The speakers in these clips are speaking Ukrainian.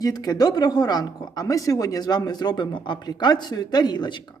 Дітки, доброго ранку! А ми сьогодні з вами зробимо аплікацію тарілочка.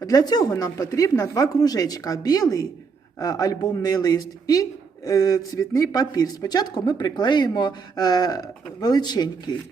Для цього нам потрібно два кружечка: білий е, альбомний лист і е, цвітний папір. Спочатку ми приклеїмо е, величенький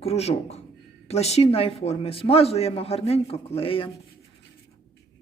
кружок плащинної форми. Смазуємо гарненько клеєм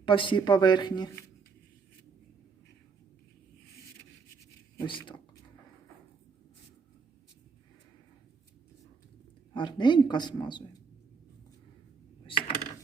по всій поверхні. Ось так. Гарненько смазуємо. Ось так.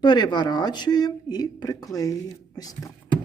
Переворачуємо і приклеюємо. Ось так.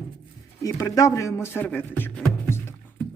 І придавлюємо серветочкою. Ось так.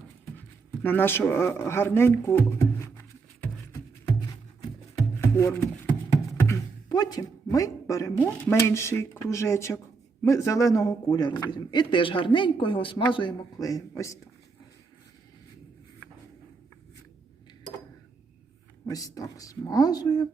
На нашу е, гарненьку форму. Потім ми беремо менший кружечок. Ми зеленого кольору візьмемо. І теж гарненько його смазуємо клеєм. Ось так. Ось так смазуємо,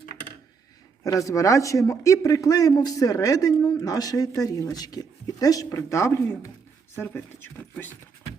розворачуємо і приклеїмо всередину нашої тарілочки. І теж придавлюємо серветочкою. Ось так.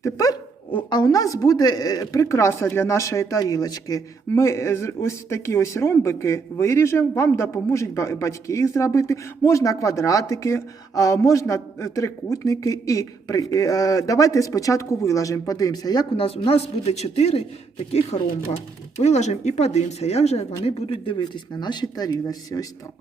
Тепер а у нас буде е, прикраса для нашої тарілочки. Ми е, ось такі ось ромбики виріжемо, вам допоможуть батьки їх зробити. Можна квадратики, можна е, трикутники. І давайте спочатку виложимо, подивимося, як у нас у нас буде чотири таких ромба. Виложимо і подивимося, як же вони будуть дивитись на нашій тарілочці. Ось так.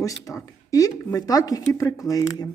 Ось так. І ми так їх і приклеюємо.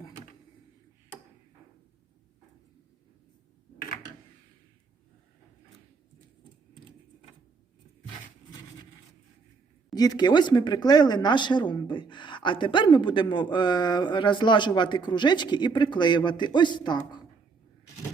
Дітки, ось ми приклеїли наші ромби. А тепер ми будемо е, розлажувати кружечки і приклеювати ось так.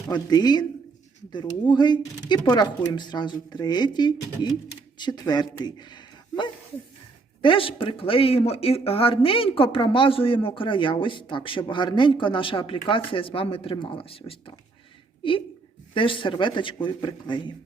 Один, другий. І порахуємо зразу третій і четвертий. Ми Теж приклеїмо і гарненько промазуємо края. Ось так, щоб гарненько наша аплікація з вами трималась. Ось так. І теж серветочкою приклеїмо.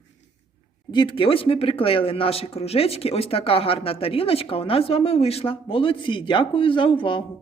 Дітки, ось ми приклеїли наші кружечки. Ось така гарна тарілочка у нас з вами вийшла. Молодці, дякую за увагу.